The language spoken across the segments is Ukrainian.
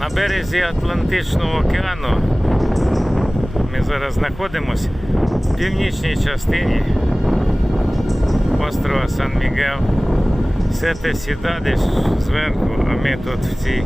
На березі Атлантичного океану ми зараз знаходимося в північній частині острова Сан-Мігел. Все те сідати зверху, а ми тут в цій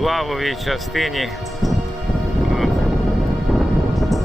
лавовій частині.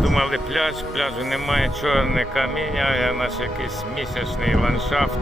Думали пляж, пляжу немає, чорне каміння, а наш якийсь місячний ландшафт.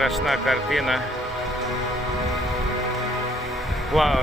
Страшна картина.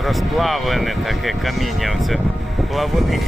Розплавлене таке каміння, оце плавуни.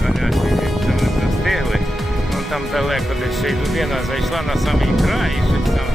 Це ми застигли. Вон там далеко десь ще й людина зайшла на самий край і щось там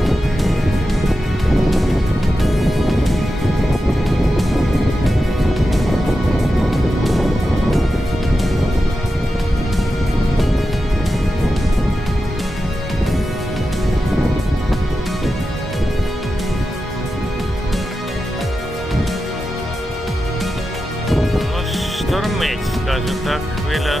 штормить, скажу так, хвиля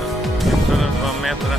42 метра.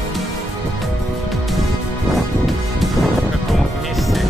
В такому місці.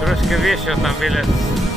Трошки вище там біля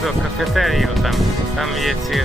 цього кафетерію, там, там є ці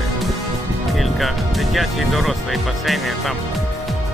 кілька дитячий і дорослий басейни, там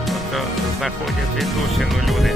ото, знаходять віддушину люди.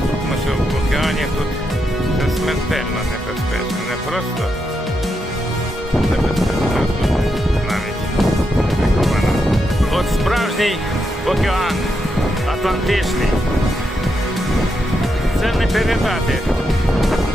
Тому що в океані тут це смертельно небезпечно, не просто От справжній океан Атлантичний. Це не передати.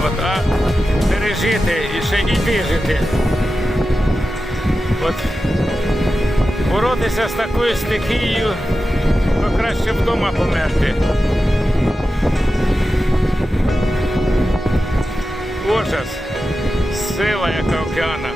От, а пережити і ще і вижити. От боротися з такою стихією, то краще вдома померти. Ужас, сила яка океана.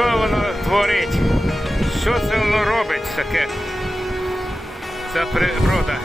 Що воно творить? Що це воно робить таке? Ця природа.